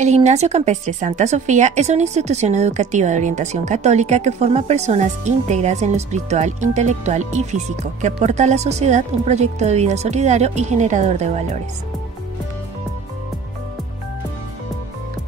El Gimnasio Campestre Santa Sofía es una institución educativa de orientación católica que forma personas íntegras en lo espiritual, intelectual y físico, que aporta a la sociedad un proyecto de vida solidario y generador de valores.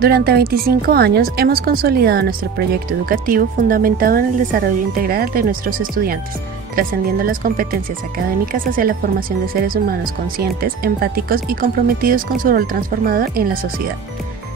Durante 25 años hemos consolidado nuestro proyecto educativo fundamentado en el desarrollo integral de nuestros estudiantes, trascendiendo las competencias académicas hacia la formación de seres humanos conscientes, empáticos y comprometidos con su rol transformador en la sociedad.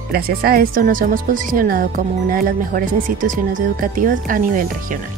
Gracias a esto nos hemos posicionado como una de las mejores instituciones educativas a nivel regional.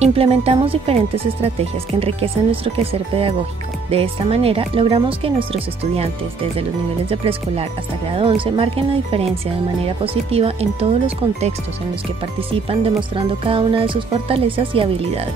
Implementamos diferentes estrategias que enriquecen nuestro quehacer pedagógico. De esta manera, logramos que nuestros estudiantes, desde los niveles de preescolar hasta grado 11, marquen la diferencia de manera positiva en todos los contextos en los que participan, demostrando cada una de sus fortalezas y habilidades.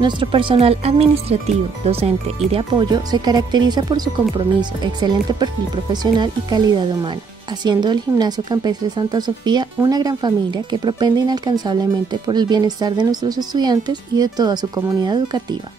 Nuestro personal administrativo, docente y de apoyo se caracteriza por su compromiso, excelente perfil profesional y calidad humana, haciendo del Gimnasio Campestre Santa Sofía una gran familia que propende inalcanzablemente por el bienestar de nuestros estudiantes y de toda su comunidad educativa.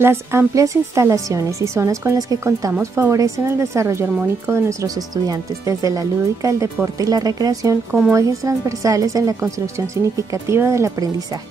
Las amplias instalaciones y zonas con las que contamos favorecen el desarrollo armónico de nuestros estudiantes, desde la lúdica, el deporte y la recreación como ejes transversales en la construcción significativa del aprendizaje.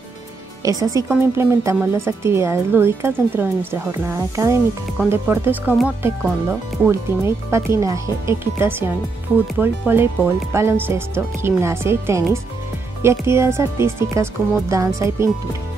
Es así como implementamos las actividades lúdicas dentro de nuestra jornada académica, con deportes como taekwondo, ultimate, patinaje, equitación, fútbol, voleibol, baloncesto, gimnasia y tenis, y actividades artísticas como danza y pintura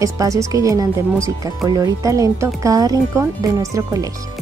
espacios que llenan de música, color y talento cada rincón de nuestro colegio.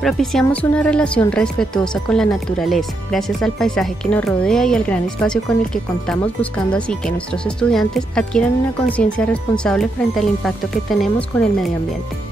Propiciamos una relación respetuosa con la naturaleza, gracias al paisaje que nos rodea y al gran espacio con el que contamos, buscando así que nuestros estudiantes adquieran una conciencia responsable frente al impacto que tenemos con el medio ambiente.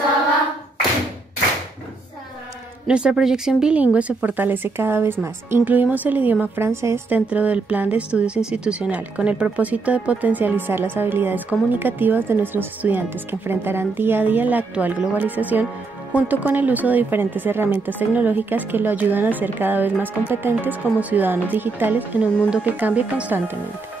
Nuestra proyección bilingüe se fortalece cada vez más. Incluimos el idioma francés dentro del plan de estudios institucional con el propósito de potencializar las habilidades comunicativas de nuestros estudiantes que enfrentarán día a día la actual globalización junto con el uso de diferentes herramientas tecnológicas que lo ayudan a ser cada vez más competentes como ciudadanos digitales en un mundo que cambia constantemente.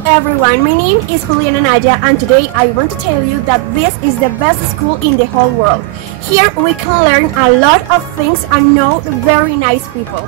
Hello everyone, my name is Juliana Naya and today I want to tell you that this is the best school in the whole world. Here we can learn a lot of things and know very nice people.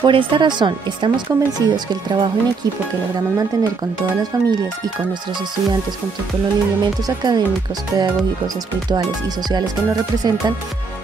Por esta razón, estamos convencidos que el trabajo en equipo que logramos mantener con todas las familias y con nuestros estudiantes junto con los lineamientos académicos, pedagógicos, espirituales y sociales que nos representan,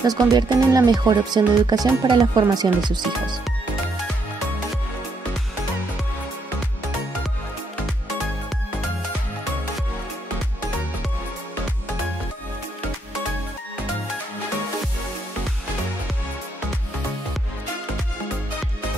nos convierten en la mejor opción de educación para la formación de sus hijos.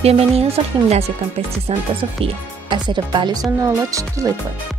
Bienvenidos al Gimnasio Campestre Santa Sofía, a Set of Values and Knowledge to Live with.